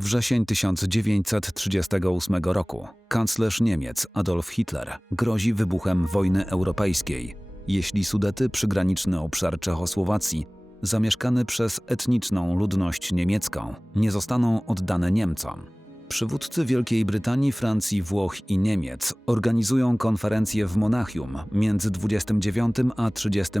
Wrzesień 1938 roku. Kanclerz Niemiec Adolf Hitler grozi wybuchem wojny europejskiej, jeśli Sudety, przygraniczny obszar Czechosłowacji, zamieszkany przez etniczną ludność niemiecką, nie zostaną oddane Niemcom. Przywódcy Wielkiej Brytanii, Francji, Włoch i Niemiec organizują konferencję w Monachium między 29 a 30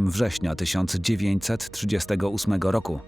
września 1938 roku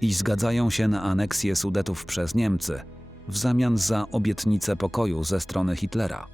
i zgadzają się na aneksję Sudetów przez Niemcy w zamian za obietnicę pokoju ze strony Hitlera.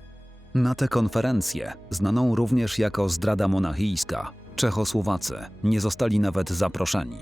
Na tę konferencję, znaną również jako zdrada monachijska, Czechosłowacy nie zostali nawet zaproszeni.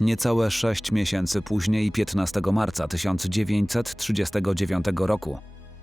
Niecałe sześć miesięcy później, 15 marca 1939 roku,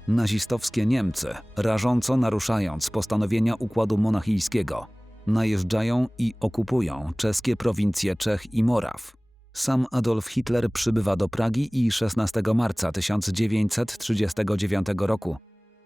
nazistowskie Niemcy, rażąco naruszając postanowienia układu monachijskiego, najeżdżają i okupują czeskie prowincje Czech i Moraw. Sam Adolf Hitler przybywa do Pragi i 16 marca 1939 roku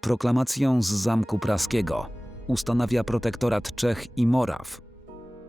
proklamacją z Zamku Praskiego ustanawia protektorat Czech i Moraw.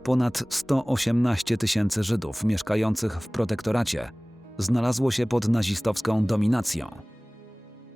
Ponad 118 tysięcy Żydów mieszkających w protektoracie znalazło się pod nazistowską dominacją.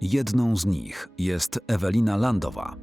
Jedną z nich jest Ewelina Landowa.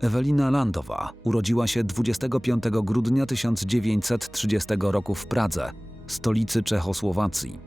Ewelina Landowa urodziła się 25 grudnia 1930 roku w Pradze, stolicy Czechosłowacji.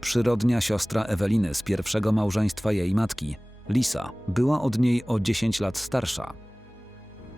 Przyrodnia siostra Eweliny z pierwszego małżeństwa jej matki, Lisa, była od niej o 10 lat starsza.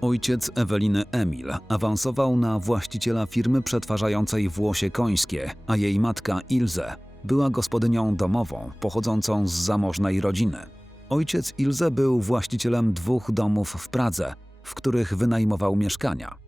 Ojciec Eweliny Emil awansował na właściciela firmy przetwarzającej włosie końskie, a jej matka Ilze była gospodynią domową pochodzącą z zamożnej rodziny. Ojciec Ilze był właścicielem dwóch domów w Pradze, w których wynajmował mieszkania.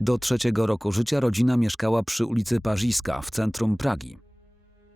Do trzeciego roku życia rodzina mieszkała przy ulicy Parzyska w centrum Pragi.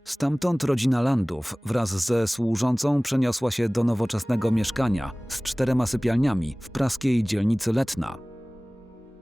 Stamtąd rodzina Landów wraz ze służącą przeniosła się do nowoczesnego mieszkania z czterema sypialniami w praskiej dzielnicy Letna.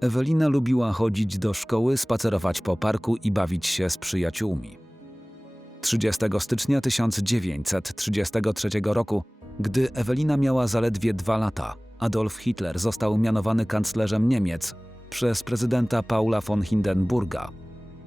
Ewelina lubiła chodzić do szkoły, spacerować po parku i bawić się z przyjaciółmi. 30 stycznia 1933 roku, gdy Ewelina miała zaledwie dwa lata, Adolf Hitler został mianowany kanclerzem Niemiec przez prezydenta Paula von Hindenburga.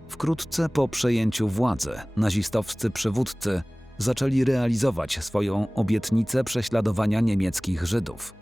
Wkrótce po przejęciu władzy nazistowscy przywódcy zaczęli realizować swoją obietnicę prześladowania niemieckich Żydów.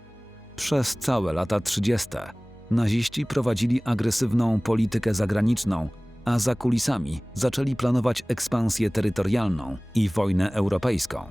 Przez całe lata 30. naziści prowadzili agresywną politykę zagraniczną, a za kulisami zaczęli planować ekspansję terytorialną i wojnę europejską.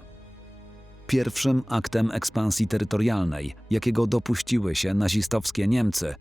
Pierwszym aktem ekspansji terytorialnej, jakiego dopuściły się nazistowskie Niemcy,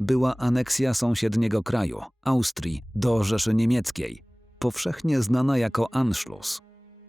była aneksja sąsiedniego kraju, Austrii, do Rzeszy Niemieckiej, powszechnie znana jako Anschluss.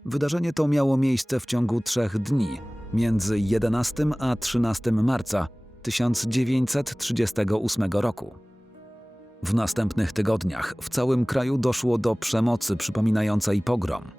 Wydarzenie to miało miejsce w ciągu trzech dni, między 11 a 13 marca 1938 roku. W następnych tygodniach w całym kraju doszło do przemocy przypominającej pogrom.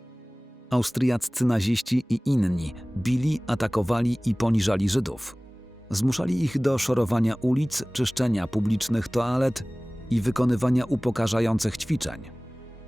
Austriaccy naziści i inni bili, atakowali i poniżali Żydów. Zmuszali ich do szorowania ulic, czyszczenia publicznych toalet i wykonywania upokarzających ćwiczeń.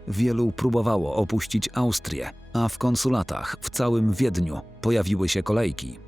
Wielu próbowało opuścić Austrię, a w konsulatach w całym Wiedniu pojawiły się kolejki.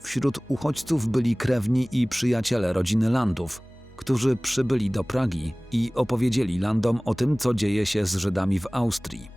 Wśród uchodźców byli krewni i przyjaciele rodziny Landów, którzy przybyli do Pragi i opowiedzieli Landom o tym, co dzieje się z Żydami w Austrii.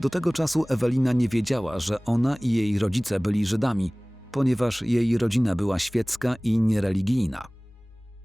Do tego czasu Ewelina nie wiedziała, że ona i jej rodzice byli Żydami, ponieważ jej rodzina była świecka i niereligijna.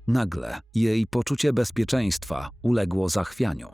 Nagle jej poczucie bezpieczeństwa uległo zachwianiu.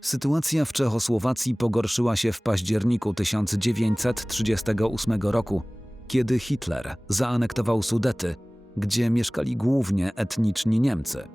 Sytuacja w Czechosłowacji pogorszyła się w październiku 1938 roku, kiedy Hitler zaanektował Sudety, gdzie mieszkali głównie etniczni Niemcy.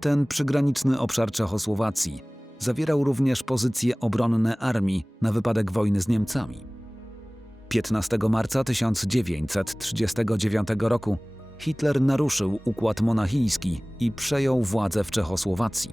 Ten przygraniczny obszar Czechosłowacji zawierał również pozycje obronne armii na wypadek wojny z Niemcami. 15 marca 1939 roku Hitler naruszył układ monachijski i przejął władzę w Czechosłowacji.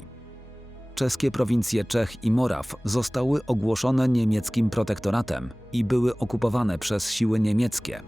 Czeskie prowincje Czech i Moraw zostały ogłoszone niemieckim protektoratem i były okupowane przez siły niemieckie.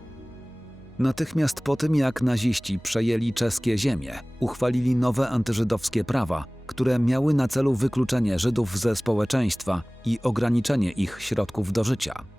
Natychmiast po tym, jak naziści przejęli czeskie ziemie, uchwalili nowe antyżydowskie prawa, które miały na celu wykluczenie Żydów ze społeczeństwa i ograniczenie ich środków do życia.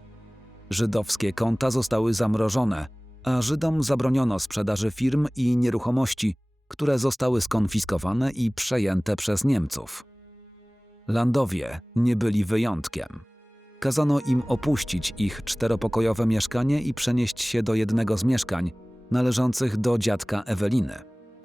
Żydowskie konta zostały zamrożone, a Żydom zabroniono sprzedaży firm i nieruchomości, które zostały skonfiskowane i przejęte przez Niemców. Landowie nie byli wyjątkiem. Kazano im opuścić ich czteropokojowe mieszkanie i przenieść się do jednego z mieszkań należących do dziadka Eweliny.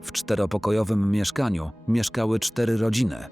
W czteropokojowym mieszkaniu mieszkały cztery rodziny,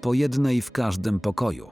po jednej w każdym pokoju.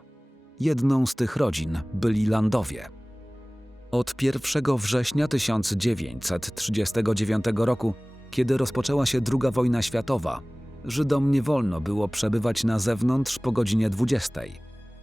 Jedną z tych rodzin byli Landowie. Od 1 września 1939 roku, kiedy rozpoczęła się II wojna światowa, Żydom nie wolno było przebywać na zewnątrz po godzinie 20.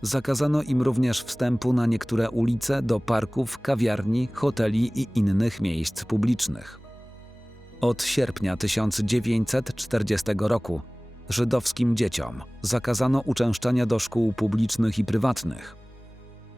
Zakazano im również wstępu na niektóre ulice, do parków, kawiarni, hoteli i innych miejsc publicznych. Od sierpnia 1940 roku żydowskim dzieciom zakazano uczęszczania do szkół publicznych i prywatnych.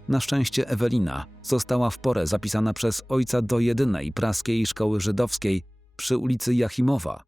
Na szczęście Ewelina została w porę zapisana przez ojca do jedynej praskiej szkoły żydowskiej przy ulicy Jachimowa.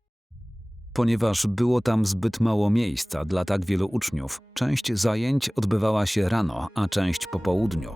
Ponieważ było tam zbyt mało miejsca dla tak wielu uczniów, część zajęć odbywała się rano, a część po południu.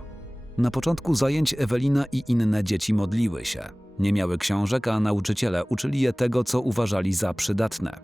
Na początku zajęć Ewelina i inne dzieci modliły się. Nie miały książek, a nauczyciele uczyli je tego, co uważali za przydatne.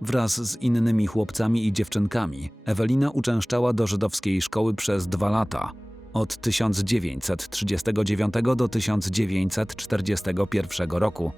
Wraz z innymi chłopcami i dziewczynkami Ewelina uczęszczała do żydowskiej szkoły przez dwa lata, od 1939 do 1941 roku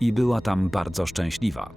i była tam bardzo szczęśliwa.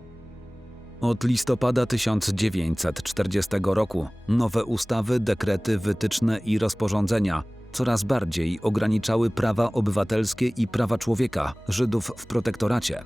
Od listopada 1940 roku nowe ustawy, dekrety, wytyczne i rozporządzenia coraz bardziej ograniczały prawa obywatelskie i prawa człowieka Żydów w protektoracie.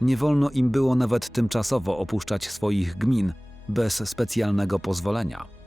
Nie wolno im było nawet tymczasowo opuszczać swoich gmin bez specjalnego pozwolenia.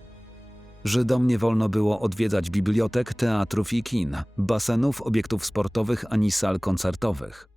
Żydom nie wolno było odwiedzać bibliotek, teatrów i kin, basenów, obiektów sportowych ani sal koncertowych.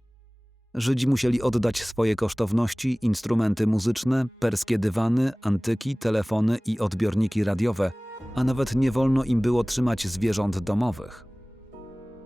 Żydzi musieli oddać swoje kosztowności, instrumenty muzyczne, perskie dywany, antyki, telefony i odbiorniki radiowe, a nawet nie wolno im było trzymać zwierząt domowych.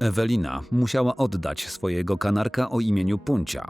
Ewelina musiała oddać swojego kanarka o imieniu Puncia.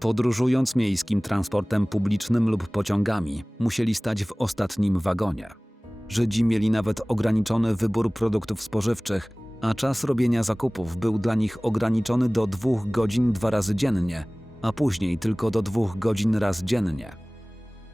Podróżując miejskim transportem publicznym lub pociągami, musieli stać w ostatnim wagonie. Żydzi mieli nawet ograniczony wybór produktów spożywczych, a czas robienia zakupów był dla nich ograniczony do dwóch godzin dwa razy dziennie, a później tylko do dwóch godzin raz dziennie.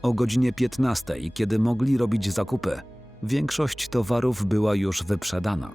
O godzinie 15, kiedy mogli robić zakupy, większość towarów była już wyprzedana.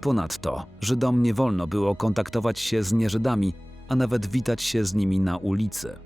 Ponadto Żydom nie wolno było kontaktować się z nieżydami, a nawet witać się z nimi na ulicy.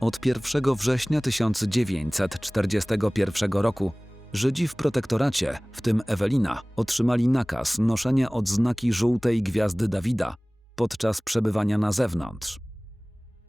Od 1 września 1941 roku Żydzi w protektoracie, w tym Ewelina, otrzymali nakaz noszenia odznaki żółtej gwiazdy Dawida podczas przebywania na zewnątrz.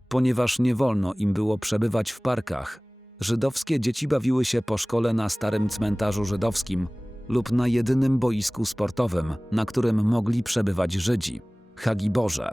Ponieważ nie wolno im było przebywać w parkach, żydowskie dzieci bawiły się po szkole na starym cmentarzu żydowskim lub na jedynym boisku sportowym, na którym mogli przebywać Żydzi Hagiborze.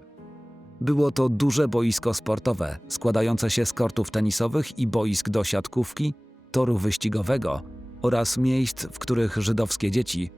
Było to duże boisko sportowe, składające się z kortów tenisowych i boisk do siatkówki, toru wyścigowego oraz miejsc, w których żydowskie dzieci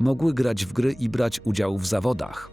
mogły grać w gry i brać udział w zawodach.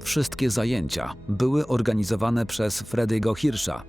Wszystkie zajęcia były organizowane przez Frediego Hirscha,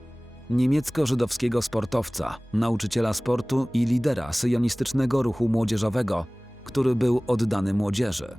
niemiecko-żydowskiego sportowca, nauczyciela sportu i lidera syjonistycznego ruchu młodzieżowego, który był oddany młodzieży.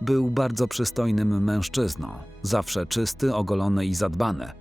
Był bardzo przystojnym mężczyzną, zawsze czysty, ogolony i zadbany.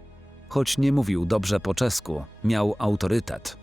Choć nie mówił dobrze po czesku, miał autorytet.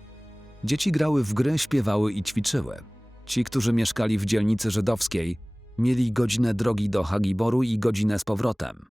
Dzieci grały w gry, śpiewały i ćwiczyły. Ci, którzy mieszkali w dzielnicy żydowskiej, mieli godzinę drogi do Hagiboru i godzinę z powrotem.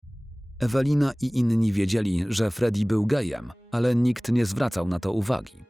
Ewelina i inni wiedzieli, że Freddy był gejem, ale nikt nie zwracał na to uwagi.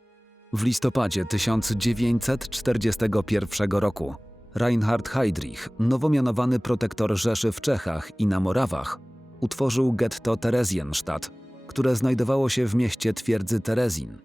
W listopadzie 1941 roku Reinhard Heydrich, nowo mianowany protektor Rzeszy w Czechach i na Morawach, utworzył getto Theresienstadt, które znajdowało się w mieście twierdzy Terezin.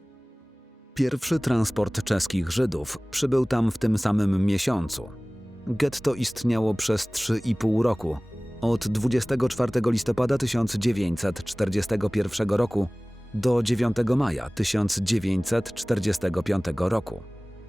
Pierwszy transport czeskich Żydów przybył tam w tym samym miesiącu. Getto istniało przez 3,5 roku, od 24 listopada 1941 roku do 9 maja 1945 roku.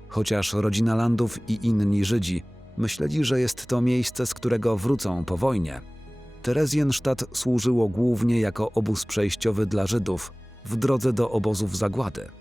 Chociaż rodzina Landów i inni Żydzi myśleli, że jest to miejsce, z którego wrócą po wojnie, Terezjenstadt służyło głównie jako obóz przejściowy dla Żydów w drodze do obozów zagłady.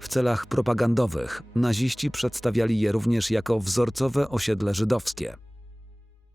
W celach propagandowych naziści przedstawiali je również jako wzorcowe osiedle żydowskie.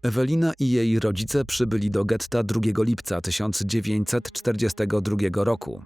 Ewelina i jej rodzice przybyli do getta 2 lipca 1942 roku.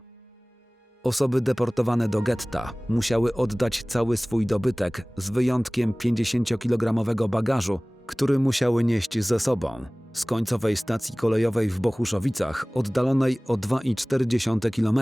Osoby deportowane do getta musiały oddać cały swój dobytek z wyjątkiem 50-kilogramowego bagażu, który musiały nieść ze sobą z końcowej stacji kolejowej w Bochuszowicach, oddalonej o 2,4 km.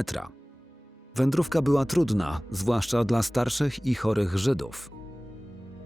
Wędrówka była trudna, zwłaszcza dla starszych i chorych Żydów.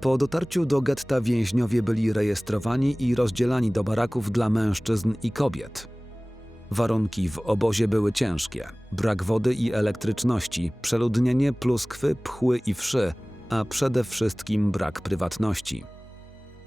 Po dotarciu do getta więźniowie byli rejestrowani i rozdzielani do baraków dla mężczyzn i kobiet. Warunki w obozie były ciężkie: brak wody i elektryczności, przeludnienie, pluskwy, pchły i wszy, a przede wszystkim brak prywatności.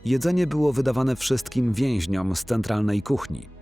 Jedzenie było wydawane wszystkim więźniom z centralnej kuchni.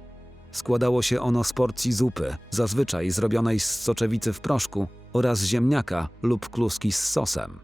Składało się ono z porcji zupy, zazwyczaj zrobionej z soczewicy w proszku oraz ziemniaka lub kluski z sosem.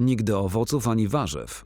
Nigdy owoców ani warzyw.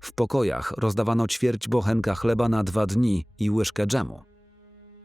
W pokojach rozdawano ćwierć bochenka chleba na dwa dni i łyżkę dżemu.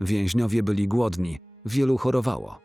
Więźniowie byli głodni, wielu chorowało.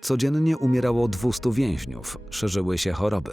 Codziennie umierało 200 więźniów, szerzyły się choroby.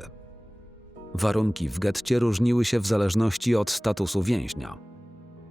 Warunki w getcie różniły się w zależności od statusu więźnia.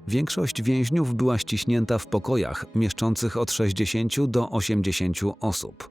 Większość więźniów była ściśnięta w pokojach mieszczących od 60 do 80 osób.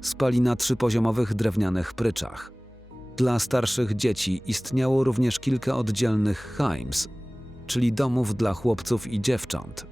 Spali na trzypoziomowych drewnianych pryczach. Dla starszych dzieci istniało również kilka oddzielnych haims, czyli domów dla chłopców i dziewcząt.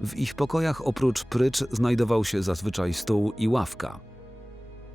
W ich pokojach oprócz prycz znajdował się zazwyczaj stół i ławka.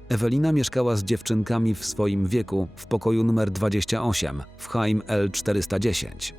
Ewelina mieszkała z dziewczynkami w swoim wieku w pokoju numer 28 w Haim L410.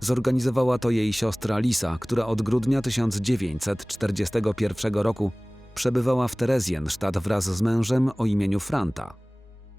Zorganizowała to jej siostra Lisa, która od grudnia 1941 roku przebywała w Terezjenstadt wraz z mężem o imieniu Franta.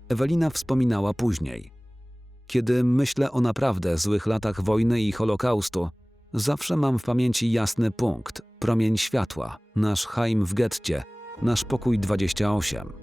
Ewelina wspominała później. Kiedy myślę o naprawdę złych latach wojny i Holokaustu, zawsze mam w pamięci jasny punkt, promień światła, nasz Haim w getcie, nasz pokój 28.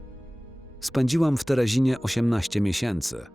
Spędziłam w Terezinie 18 miesięcy.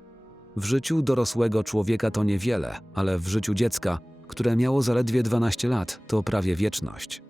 W życiu dorosłego człowieka to niewiele, ale w życiu dziecka, które miało zaledwie 12 lat, to prawie wieczność.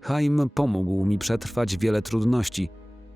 Haim pomógł mi przetrwać wiele trudności,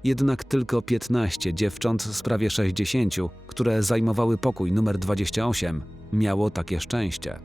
jednak tylko 15 dziewcząt z prawie 60, które zajmowały pokój numer 28, miało takie szczęście.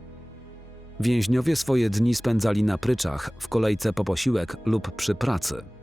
Więźniowie swoje dni spędzali na pryczach, w kolejce po posiłek lub przy pracy.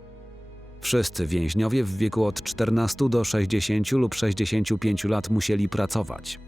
Wszyscy więźniowie w wieku od 14 do 60 lub 65 lat musieli pracować.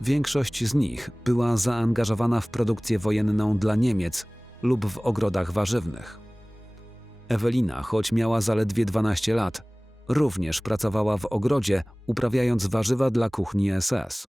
Większość z nich była zaangażowana w produkcję wojenną dla Niemiec lub w ogrodach warzywnych. Ewelina, choć miała zaledwie 12 lat, również pracowała w ogrodzie, uprawiając warzywa dla kuchni SS.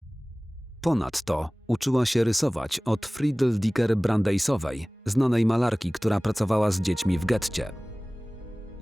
Ponadto uczyła się rysować od Friedel Dicker Brandeis-owej, znanej malarki, która pracowała z dziećmi w getcie.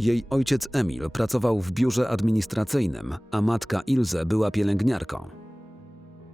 Jej ojciec Emil pracował w biurze administracyjnym, a matka Ilze była pielęgniarką.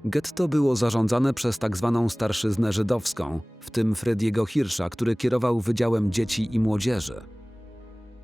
Getto było zarządzane przez tzw. Tak starszyznę żydowską, w tym Frediego Hirsza, który kierował Wydziałem Dzieci i Młodzieży.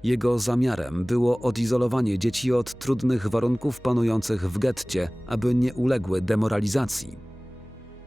Jego zamiarem było odizolowanie dzieci od trudnych warunków panujących w getcie, aby nie uległy demoralizacji.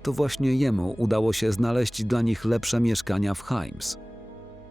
To właśnie jemu udało się znaleźć dla nich lepsze mieszkania w Heims.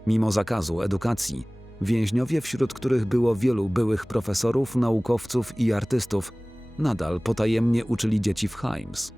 Mimo zakazu edukacji, więźniowie, wśród których było wielu byłych profesorów, naukowców i artystów, nadal potajemnie uczyli dzieci w Heims.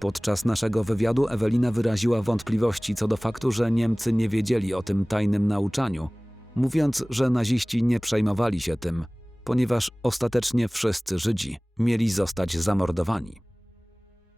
Podczas naszego wywiadu Ewelina wyraziła wątpliwości co do faktu, że Niemcy nie wiedzieli o tym tajnym nauczaniu – mówiąc, że naziści nie przejmowali się tym, ponieważ ostatecznie wszyscy Żydzi mieli zostać zamordowani.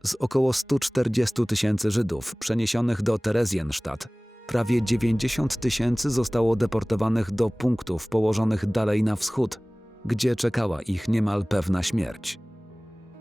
Z około 140 tysięcy Żydów przeniesionych do Terezjenstadt, prawie 90 tysięcy zostało deportowanych do punktów położonych dalej na wschód, gdzie czekała ich niemal pewna śmierć.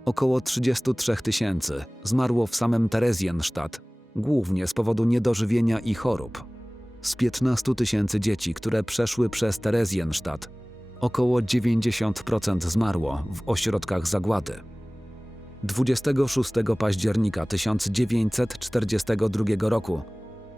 Około 33 tysięcy zmarło w samym Terezjenstadt, głównie z powodu niedożywienia i chorób. Z 15 tysięcy dzieci, które przeszły przez Terezjenstadt, około 90% zmarło w ośrodkach zagłady. 26 października 1942 roku,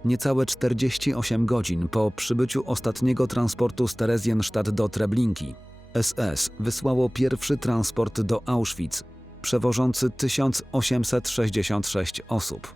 niecałe 48 godzin po przybyciu ostatniego transportu z Terezjenstadt do Treblinki, SS wysłało pierwszy transport do Auschwitz, przewożący 1866 osób.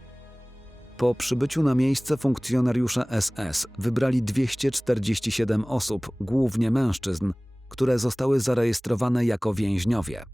Po przybyciu na miejsce funkcjonariusze SS wybrali 247 osób, głównie mężczyzn, które zostały zarejestrowane jako więźniowie.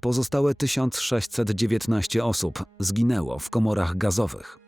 Pozostałe 1619 osób zginęło w komorach gazowych.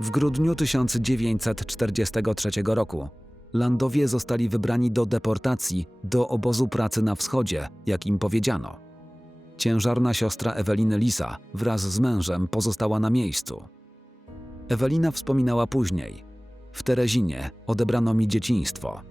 W grudniu 1943 roku Landowie zostali wybrani do deportacji do obozu pracy na wschodzie, jak im powiedziano. Ciężarna siostra Eweliny Lisa wraz z mężem pozostała na miejscu. Ewelina wspominała później. W Terezinie odebrano mi dzieciństwo.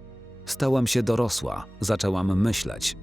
Stałam się dorosła, zaczęłam myśleć.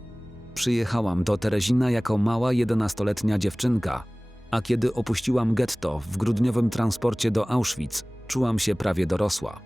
Przyjechałam do Terezina jako mała jedenastoletnia dziewczynka, a kiedy opuściłam getto w grudniowym transporcie do Auschwitz, czułam się prawie dorosła.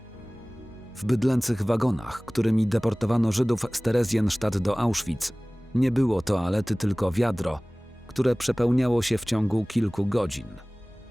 W bydlęcych wagonach, którymi deportowano Żydów z Terezjenstadt do Auschwitz, nie było toalety, tylko wiadro, które przepełniało się w ciągu kilku godzin.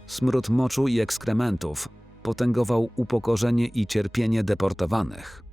Smród moczu i ekskrementów potęgował upokorzenie i cierpienie deportowanych.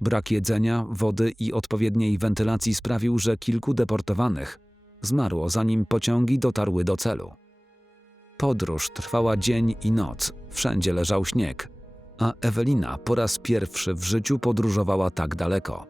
Brak jedzenia, wody i odpowiedniej wentylacji sprawił, że kilku deportowanych zmarło zanim pociągi dotarły do celu. Podróż trwała dzień i noc, wszędzie leżał śnieg, a Ewelina po raz pierwszy w życiu podróżowała tak daleko.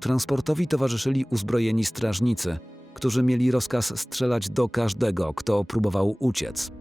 Transportowi towarzyszyli uzbrojeni strażnicy, którzy mieli rozkaz strzelać do każdego, kto próbował uciec.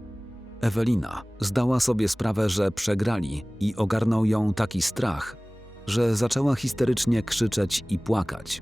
Ewelina zdała sobie sprawę, że przegrali i ogarnął ją taki strach, że zaczęła histerycznie krzyczeć i płakać.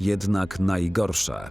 Jednak najgorsze